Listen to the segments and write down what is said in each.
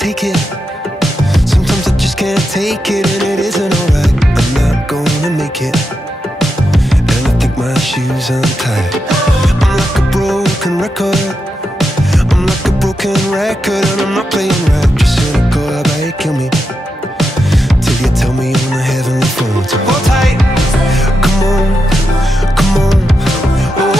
take it. Sometimes I just can't take it and it isn't alright. I'm not gonna make it. And I think my shoes untied. I'm like a broken record. I'm like a broken record and I'm not playing right. Just cynical, I kill me.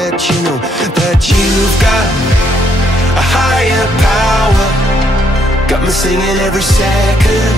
Let you know that you've got a higher power. Got me singing every second,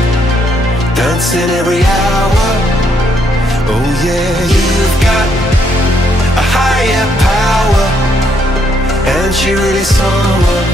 dancing every hour. Oh yeah, you've got a higher power, and she really someone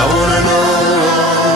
I wanna know.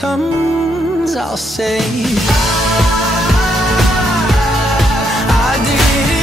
Comes, I'll say. I did it all.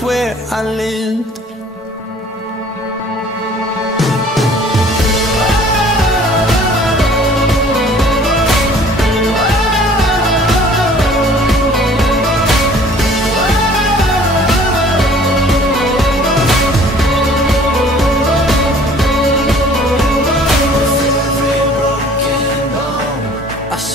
Swear I lived.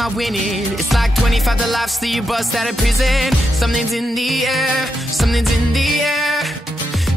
I winning? It's like 25 the lives that you bust out of prison. Something's in the air, something's in the air.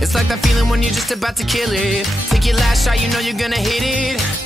It's like that feeling when you're just about to kill it. Take your last shot, you know you're gonna hit it.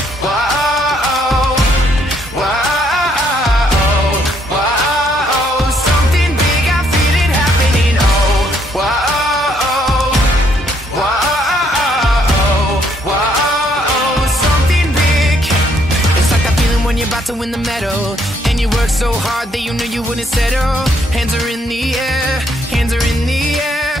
And you work so hard that you knew you wouldn't settle. Hands are in the air, hands are in the air.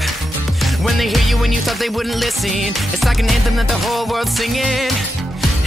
When they hear you when you thought they wouldn't listen. It's like an anthem that the whole world's singing.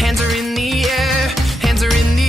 Hands are in the air, hands are in the air.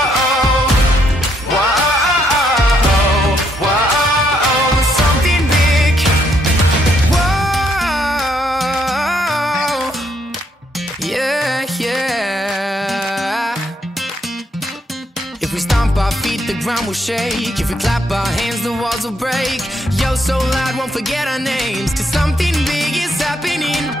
Stomp our feet, the ground will shake. If we clap our hands, the walls will break. Yo, so loud, won't forget our names. Cause something big is happening.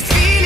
See. feel